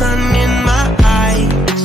sun in my eyes.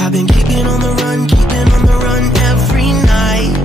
I've been keeping on the run, keeping on the run every night.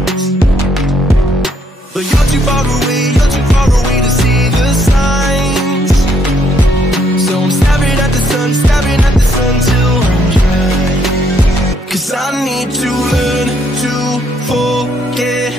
But you're too far away, you're too far away to see the signs. So I'm staring at the sun, staring at the sun till I'm dry. Cause I need to learn to forget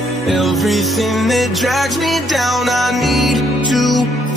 everything that drags me down. I need to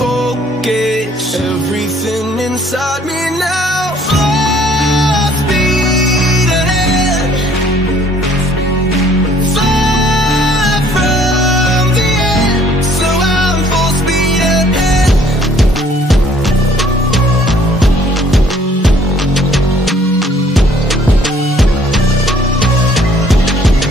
forget everything inside me now.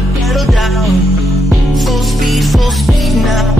the pedal down. Full speed, full speed now.